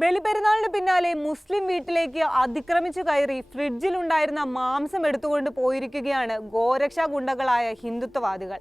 ബലിപെരുന്നാളിന് പിന്നാലെ മുസ്ലിം വീട്ടിലേക്ക് അതിക്രമിച്ചു കയറി ഫ്രിഡ്ജിലുണ്ടായിരുന്ന മാംസം എടുത്തുകൊണ്ട് പോയിരിക്കുകയാണ് ഗോരക്ഷാ ഗുണ്ടകളായ ഹിന്ദുത്വവാദികൾ.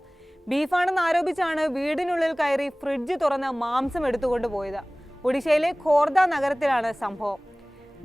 ബീഫാണെന്ന് ആരോപിച്ചാണ് വീടിനുള്ളിൽ കയറി ഫ്രിഡ്ജ് തുറന്ന് മാംസം എടുത്തുകൊണ്ട് പോയത്. ഒഡീഷയിലെ ഖോർദ നഗരത്തിലാണ് സംഭവം.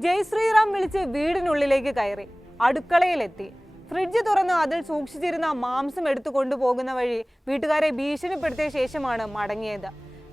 ജയ് ശ്രീറാം വിളിച്ച് വീടിനുള്ളിലേക്ക് കയറി അടുക്കളയിലെത്തി. ഫ്രിഡ്ജ് തുറന്ന് അതിൽ സൂക്ഷിച്ചിരുന്ന മാംസം എടുത്തു കൊണ്ടുപോകുന്ന വഴി വീട്ടുകാരെ ഭീഷണിപ്പെടുത്തിയ ശേഷമാണ് മടങ്ങിയത്.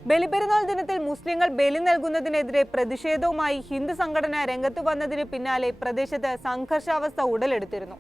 ബലിപെരുന്നാൾ ദിനത്തിൽ മുസ്ലിങ്ങൾ ബലി നൽകുന്നതിനെതിരെ പ്രതിഷേധവുമായി ഹിന്ദു സംഘടന രംഗത്ത് വന്നതിന് പിന്നാലെ പ്രദേശത്ത് സംഘർഷാവസ്ഥ ഉടലെടുത്തിരുന്നു.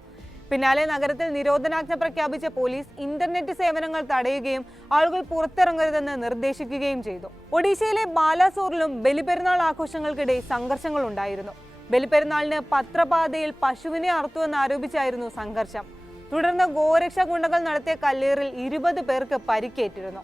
പിന്നാലെ നഗരത്തിൽ നിരോധനാജ്ഞ പ്രഖ്യാപിച്ച പോലീസ് ഇന്റർനെറ്റ് സേവനങ്ങൾ തടയുകയും ആളുകൾ പുറത്തിറങ്ങരുതെന്ന് നിർദ്ദേശിക്കുകയും ചെയ്തു. ഒഡീഷയിലെ ബാലാസോറിലും ബലിപെരുന്നാൾ ആഘോഷങ്ങൾക്കിടെ സംഘർഷങ്ങൾ ഉണ്ടായിരുന്നു. ബലിപെരുന്നാളിന് പത്രപാതയിൽ പശുവിനെ അറുത്തുവെന്ന് ആരോപിച്ചായിരുന്നു സംഘർഷം. തുടർന്ന് ഗോരക്ഷാ ഗുണ്ടകൾ നടത്തിയ കല്ലേറിൽ ഇരുപത് പേർക്ക് പരിക്കേറ്റിരുന്നു.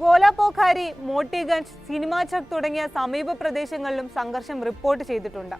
ഗോലാപോഖാരി മോട്ടിഗഞ്ച് സിനിമാചക് തുടങ്ങിയ സമീപ പ്രദേശങ്ങളിലും സംഘർഷം റിപ്പോർട്ട് ചെയ്തിട്ടുണ്ട്.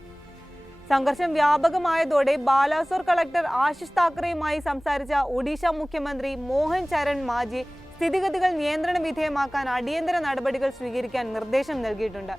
സംഘർഷം വ്യാപകമായതോടെ ബാലാസോർ കളക്ടർ ആശിഷ് താക്കറെയുമായി സംസാരിച്ച ഒഡീഷ മുഖ്യമന്ത്രി മോഹൻ ചരൺ മാജി സ്ഥിതിഗതികൾ നിയന്ത്രണ വിധേയമാക്കാൻ അടിയന്തര നടപടികൾ സ്വീകരിക്കാൻ നിർദ്ദേശം നൽകിയിട്ടുണ്ട്.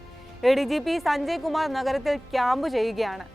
A D G P Sanjay Kumar നഗരത്തിൽ ക്യാമ്പ് ചെയ്യുകയാണ്.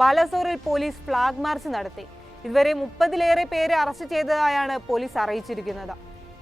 ബാലാസോറിൽ പോലീസ് ഫ്ളാഗ് മാർച്ച് നടത്തി. ഇതുവരെ മുപ്പതിലേറെ പേരെ അറസ്റ്റ് ചെയ്തതായാണ് പോലീസ് അറിയിച്ചിരിക്കുന്നത്.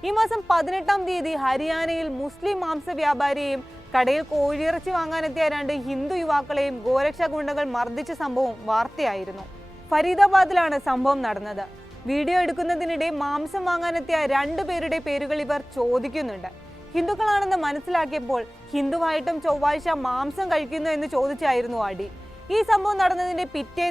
ഈ മാസം പതിനെട്ടാം തീയതി ഹരിയാനയിൽ മുസ്ലിം മാംസ വ്യാപാരിയെയും കടയിൽ കോഴിയിറച്ചി വാങ്ങാനെത്തിയ രണ്ട് ഹിന്ദു യുവാക്കളെയും ഗോരക്ഷാ ഗുണ്ടകൾ മർദ്ദിച്ച സംഭവം വാർത്തയായിരുന്നു. ഫരീദാബാദിലാണ് സംഭവം നടന്നത്. വീഡിയോ എടുക്കുന്നതിനിടെ മാംസം വാങ്ങാനെത്തിയ രണ്ടു പേരുടെ പേരുകൾ ഇവർ ചോദിക്കുന്നുണ്ട്. ഹിന്ദുക്കളാണെന്ന് മനസ്സിലാക്കിയപ്പോൾ ഹിന്ദുവായിട്ടും ചൊവ്വാഴ്ച മാംസം കഴിക്കുന്നു എന്ന് ചോദിച്ചായിരുന്നു അടി. ഈ സംഭവം നടന്നതിന്റെ പിറ്റേ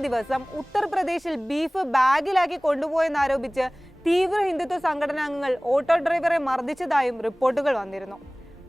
ദിവസം ഉത്തർപ്രദേശിൽ ബീഫ് ബാഗിലാക്കി കൊണ്ടുപോയെന്നാരോപിച്ച് തീവ്ര ഹിന്ദുത്വ സംഘടനാംഗങ്ങൾ ഓട്ടോ ഡ്രൈവറെ മർദ്ദിച്ചതായും റിപ്പോർട്ടുകൾ വന്നിരുന്നു.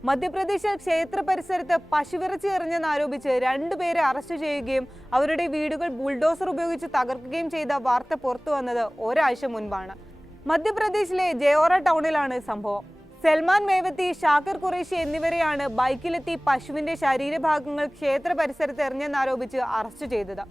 മധ്യപ്രദേശിൽ ക്ഷേത്ര പരിസരത്ത് പശുവിറച്ചി എറിഞ്ഞെന്നാരോപിച്ച് രണ്ടുപേരെ അറസ്റ്റ് ചെയ്യുകയും അവരുടെ വീടുകൾ ബുൾഡോസർ ഉപയോഗിച്ച് തകർക്കുകയും ചെയ്ത വാർത്ത പുറത്തു വന്നത് ഒരാഴ്ച മുൻപാണ്. മധ്യപ്രദേശിലെ ജയോറ ടൗണിലാണ് സംഭവം. സൽമാൻ മേവത്തി ഷാക്കിർ ഖുറേഷി എന്നിവരെയാണ് ബൈക്കിലെത്തി പശുവിന്റെ ശരീരഭാഗങ്ങൾ ക്ഷേത്ര പരിസരത്ത് എറിഞ്ഞെന്നാരോപിച്ച് അറസ്റ്റ് ചെയ്തത്.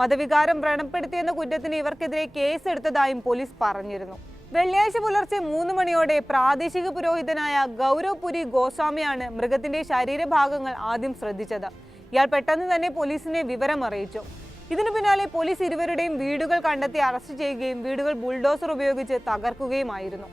മതവികാരം വ്രണപ്പെടുത്തിയെന്ന കുറ്റത്തിന് ഇവർക്കെതിരെ കേസെടുത്തതായും പോലീസ് പറഞ്ഞിരുന്നു. വെള്ളിയാഴ്ച പുലർച്ചെ മൂന്ന് മണിയോടെ പ്രാദേശിക പുരോഹിതനായ ഗൗരവ് പുരി ഗോസ്വാമിയാണ് മൃഗത്തിന്റെ ശരീരഭാഗങ്ങൾ ആദ്യം ശ്രദ്ധിച്ചത്. ഇയാൾ പെട്ടെന്ന് തന്നെ പോലീസിനെ വിവരം അറിയിച്ചു. ഇതിനു പിന്നാലെ പോലീസ് ഇരുവരുടെയും വീടുകൾ കണ്ടെത്തി അറസ്റ്റ് ചെയ്യുകയും വീടുകൾ ബുൾഡോസർ ഉപയോഗിച്ച് തകർക്കുകയുമായിരുന്നു.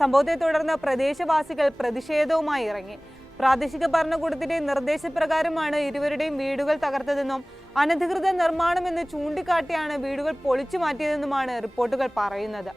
സംഭവത്തെ തുടർന്ന് പ്രദേശവാസികൾ പ്രതിഷേധവുമായി ഇറങ്ങി. പ്രാദേശിക ഭരണകൂടത്തിന്റെ നിർദ്ദേശപ്രകാരമാണ് ഇരുവരുടെയും വീടുകൾ തകർത്തതെന്നും അനധികൃത നിർമ്മാണമെന്ന് ചൂണ്ടിക്കാട്ടിയാണ് വീടുകൾ പൊളിച്ചു മാറ്റിയതെന്നുമാണ് റിപ്പോർട്ടുകൾ പറയുന്നത്.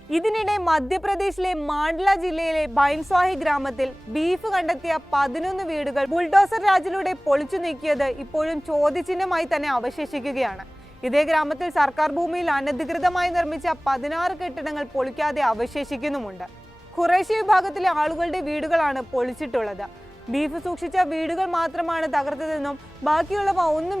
ഇതിനിടെ മധ്യപ്രദേശിലെ മാണ്ഡ്ല ജില്ലയിലെ ബൈൻസ്വാഹി ഗ്രാമത്തിൽ ബീഫ് കണ്ടെത്തിയ പതിനൊന്ന് വീടുകൾ ബുൾഡോസർ രാജിലൂടെ പൊളിച്ചു നീക്കിയത് ഇപ്പോഴും ചോദ്യചിഹ്നമായി തന്നെ അവശേഷിക്കുകയാണ്. ഇതേ ഗ്രാമത്തിൽ സർക്കാർ ഭൂമിയിൽ അനധികൃതമായി നിർമ്മിച്ച പതിനാറ് കെട്ടിടങ്ങൾ പൊളിക്കാതെ അവശേഷിക്കുന്നുമുണ്ട്. ഖുറേഷ്യ വിഭാഗത്തിലെ ആളുകളുടെ വീടുകളാണ് പൊളിച്ചിട്ടുള്ളത്. ബീഫ് സൂക്ഷിച്ച വീടുകൾ മാത്രമാണ് തകർത്തതെന്നും ബാക്കിയുള്ളവ ഒന്നും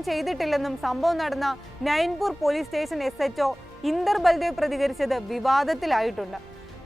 ചെയ്തിട്ടില്ലെന്നും സംഭവം നടന്ന Nainpur police station S HO Inder Baldev പ്രതികരിച്ചത് വിവാദത്തിലായിട്ടുണ്ട്.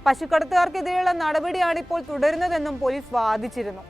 പശുക്കടത്തുകാർക്കെതിരെയുള്ള നടപടിയാണ് ഇപ്പോൾ തുടരുന്നതെന്നും പോലീസ് വാദിച്ചിരുന്നു.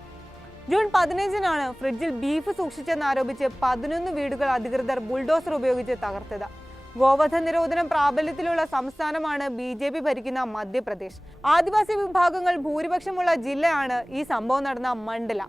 ജൂൺ പതിനഞ്ചിനാണ് ഫ്രിഡ്ജിൽ ബീഫ് സൂക്ഷിച്ചെന്നാരോപിച്ച് പതിനൊന്ന് വീടുകൾ അധികൃതർ ബുൾഡോസർ ഉപയോഗിച്ച് തകർത്തത്. ഗോവധ നിരോധനം പ്രാബല്യത്തിലുള്ള സംസ്ഥാനമാണ് ബി ജെ പി ഭരിക്കുന്ന മധ്യപ്രദേശ്. ആദിവാസി വിഭാഗങ്ങൾ ഭൂരിപക്ഷമുള്ള ജില്ലയാണ് ഈ സംഭവം നടന്ന മണ്ഡല.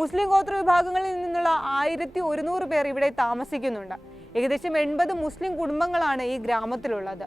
മുസ്ലിം ഗോത്ര വിഭാഗങ്ങളിൽ നിന്നുള്ള ആയിരത്തി ഒരുന്നൂറ് പേർ ഇവിടെ താമസിക്കുന്നുണ്ട്. ഏകദേശം എൺപത് മുസ്ലിം കുടുംബങ്ങളാണ് ഈ ഗ്രാമത്തിലുള്ളത്.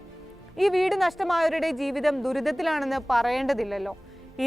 ഈ വീട് നഷ്ടമായവരുടെ ജീവിതം ദുരിതത്തിലാണെന്ന് പറയേണ്ടതില്ലല്ലോ.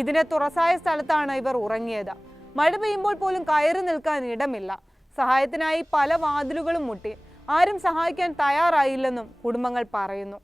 ഇതിന് തുറസായ സ്ഥലത്താണ് ഇവർ ഉറങ്ങിയത്. മഴ പെയ്യുമ്പോൾ പോലും കയറി നിൽക്കാൻ ഇടമില്ല. സഹായത്തിനായി പല വാതിലുകളും മുട്ടി. ആരും സഹായിക്കാൻ തയ്യാറായില്ലെന്നും കുടുംബങ്ങൾ പറയുന്നു.